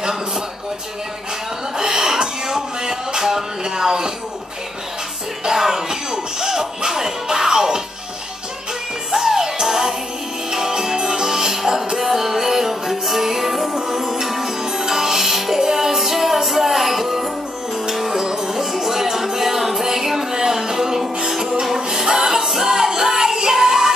damn fuck what you live again. You male, come now, you sit down, you show money, wow.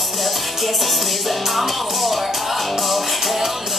stuff. Guess this means that I'm a whore. Uh oh, hell no.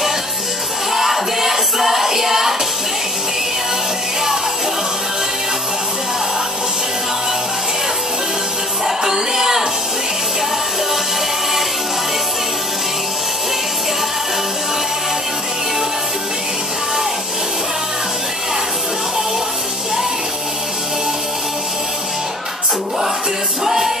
this way.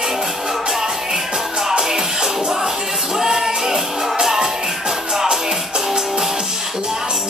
Walk this way. Last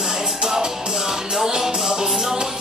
no more bubbles, no more.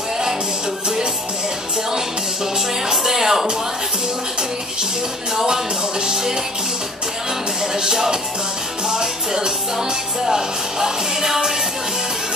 Where'd I get the wristband? Tell me there's no. One, two, three, shoot. No, I know shit ain't cute, but damn, man, show it's fun. Party till the sun up. Okay, now it's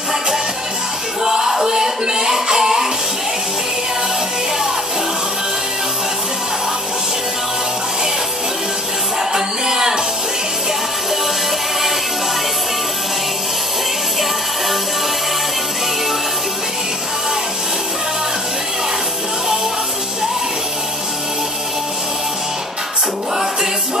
So walk this way.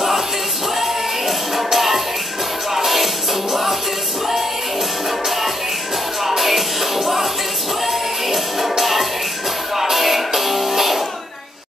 Walk this way.